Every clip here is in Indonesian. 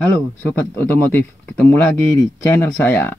Halo sobat otomotif, ketemu lagi di channel saya.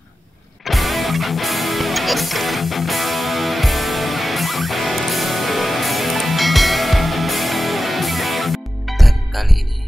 Dan kali ini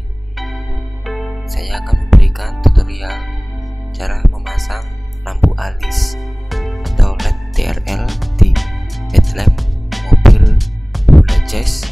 saya akan memberikan tutorial cara memasang lampu alis atau LED TRL di headlamp mobil Honda Jazz.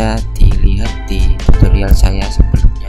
Bisa dilihat di tutorial saya sebelumnya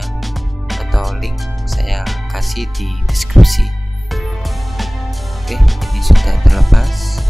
atau link saya kasih di deskripsi. Oke ini sudah terlepas.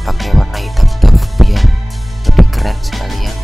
Pakai warna hitam doff biar lebih keren sekalian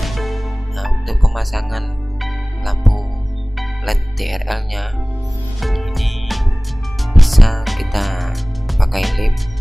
untuk pemasangan lampu LED DRL nya. Ini bisa kita pakai lem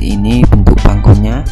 ini bentuk pangkonya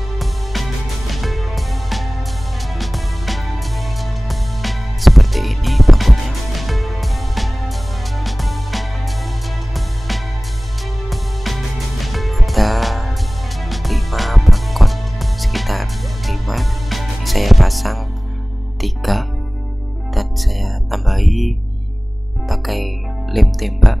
lem tembak.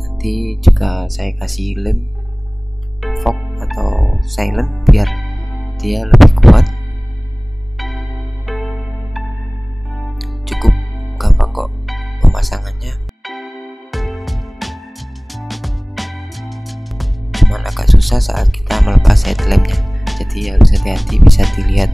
Nanti juga saya kasih lem fog atau silent biar dia lebih kuat. Cukup gampang kok pemasangannya. Cuman agak susah saat kita melepas headlampnya jadi harus hati-hati bisa dilihat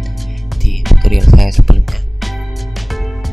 di tutorial saya sebelumnya.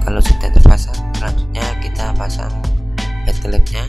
Kalau sudah terpasang selanjutnya kita pasang headlampnya.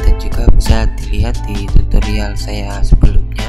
Dan juga bisa dilihat di tutorial saya sebelumnya.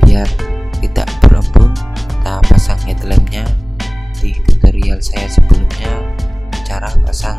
Biar tidak berembun kita pasang headlampnya. Di tutorial saya sebelumnya cara pasang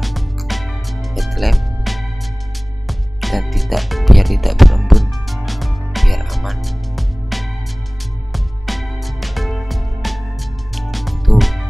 headlamp. Dan tidak biar tidak berembun biar aman.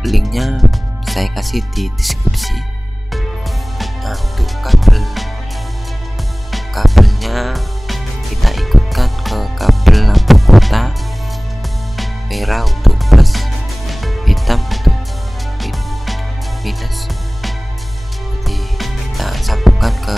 Linknya saya kasih di deskripsi minus jadi kita sambungkan ke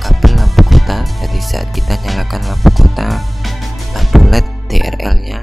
kabel lampu kota. Jadi saat kita nyalakan lampu kota lampu led DRL nya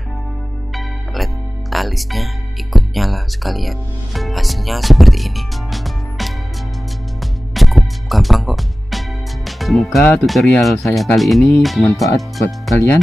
led alisnya ikut nyala sekalian. Hasilnya seperti ini. Cukup gampang kok. Semoga tutorial saya kali ini bermanfaat buat kalian.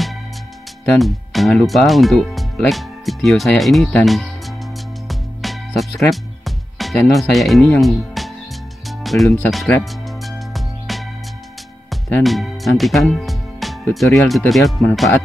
Dan jangan lupa untuk like video saya ini dan subscribe channel saya ini yang belum subscribe dan nantikan tutorial-tutorial bermanfaat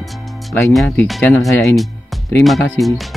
lainnya di channel saya ini. Terima kasih.